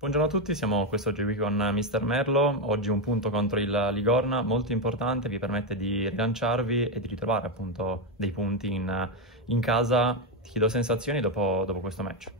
Buongiorno a tutti, siamo quest'oggi qui con Mister Merlo. Oggi un punto contro il Ligorna molto importante, vi permette di rilanciarvi e di ritrovare appunto dei punti in, in casa. Ti chiedo sensazioni dopo, dopo questo match.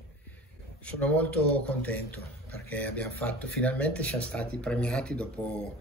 Sono molto contento perché abbiamo fatto, finalmente siamo stati premiati dopo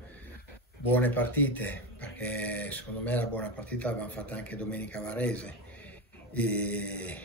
buone partite, perché secondo me la buona partita l'abbiamo fatta anche domenica Varese e,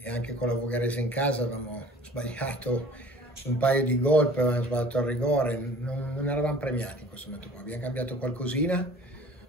e anche con la Vogarese in casa avevamo sbagliato un paio di gol, poi avevamo sbagliato il rigore, non, non, eravamo premiati in questo momento qua, abbiamo cambiato qualcosina,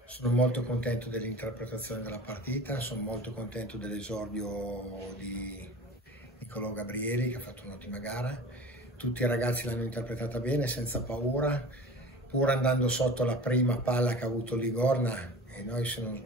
sono molto contento dell'interpretazione della partita, sono molto contento dell'esordio di Niccolò Gabrieli che ha fatto un'ottima gara, tutti i ragazzi l'hanno interpretata bene, senza paura, pur andando sotto la prima palla che ha avuto Ligorna, e noi se non,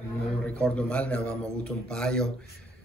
non ricordo male ne avevamo avuto un paio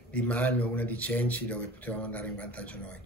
di Mano, una di Cenci dove potevamo andare in vantaggio noi.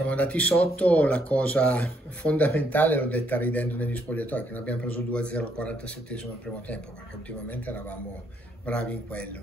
Siamo andati sotto, la cosa fondamentale l'ho detta ridendo negli spogliatoi, che non abbiamo preso 2-0 al 47 al primo tempo, perché ultimamente eravamo bravi in quello.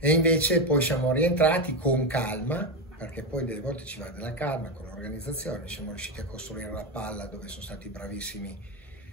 E invece poi siamo rientrati con calma, perché poi delle volte ci va della calma con l'organizzazione, siamo riusciti a costruire la palla dove sono stati bravissimi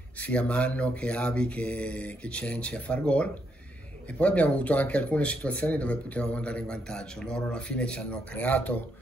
sia Manno che Avi che, che Cenci a far gol. E poi abbiamo avuto anche alcune situazioni dove potevamo andare in vantaggio. Loro alla fine ci hanno creato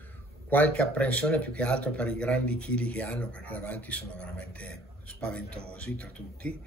qualche apprensione più che altro per i grandi chili che hanno, perché davanti sono veramente spaventosi tra tutti,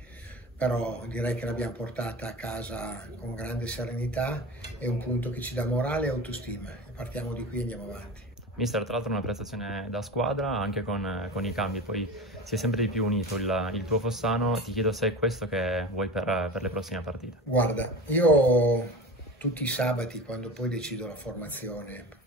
però direi che l'abbiamo portata a casa con grande serenità, è un punto che ci dà morale e autostima, partiamo di qui e andiamo avanti. Mister, tra l'altro una prestazione da squadra, anche con, con, i cambi, poi si è sempre di più unito il, il, tuo Fossano, ti chiedo se è questo che vuoi per, per le prossime partite. Guarda, io tutti i sabati quando poi decido la formazione,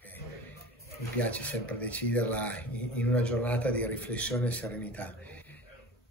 mi piace sempre deciderla in una giornata di riflessione e serenità.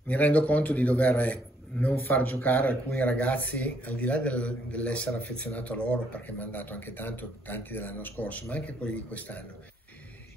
Mi rendo conto di dover non far giocare alcuni ragazzi, al di là del, dell'essere affezionato a loro, perché mi hanno dato anche tanto, tanti dell'anno scorso, ma anche quelli di quest'anno,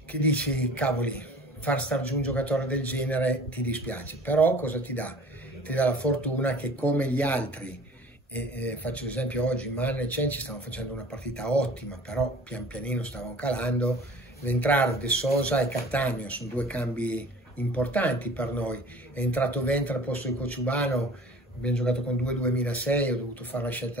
che dici, cavoli, far star giù un giocatore del genere ti dispiace, però cosa ti dà? Ti dà la fortuna che come gli altri, e, e faccio l'esempio oggi, Mano e Cenci stavano facendo una partita ottima, però pian pianino stavano calando, l'entrare De Sosa e Cattaneo sono due cambi importanti per noi. È entrato Ventre al posto di Cociubano, abbiamo giocato con 2-2006, ho dovuto fare la scelta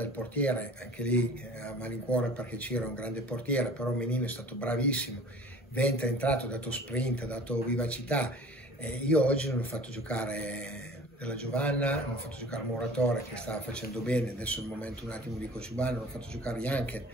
del portiere, anche lì eh, a malincuore perché Ciro è un grande portiere, però Menino è stato bravissimo. Ventre è entrato, ha dato sprint, ha dato vivacità. Eh, io oggi non ho fatto giocare della Giovanna, non ho fatto giocare Muratore che stava facendo bene, adesso è il momento un attimo di Cociubano, non ho fatto giocare Janken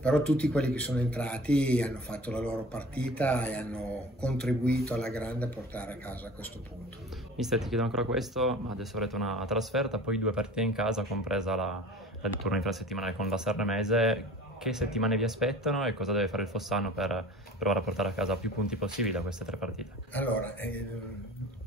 però tutti quelli che sono entrati hanno fatto la loro partita e hanno contribuito alla grande a portare a casa a questo punto. Mister ti chiedo ancora questo, ma adesso avrete una trasferta, poi due partite in casa, compresa la, la turno infrasettimanale con la Sanremese. Che settimane vi aspettano e cosa deve fare il Fossano per provare a portare a casa più punti possibili da queste tre partite? Allora, eh,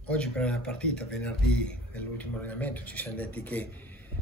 oggi per la partita, venerdì nell'ultimo allenamento, ci siamo detti che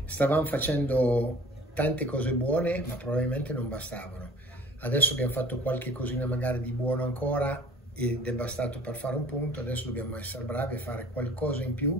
stavamo facendo tante cose buone, ma probabilmente non bastavano. Adesso abbiamo fatto qualche cosina magari di buono ancora ed è bastato per fare un punto, adesso dobbiamo essere bravi a fare qualcosa in più,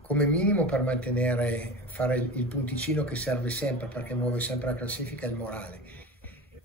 come minimo per mantenere, fare il punticino che serve sempre perché muove sempre la classifica e il morale.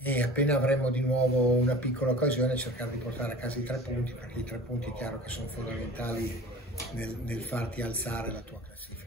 E appena avremo di nuovo una piccola occasione cercare di portare a casa i tre punti, perché i tre punti è chiaro che sono fondamentali nel, nel farti alzare la tua classifica.